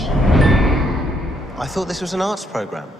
I thought this was an arts program.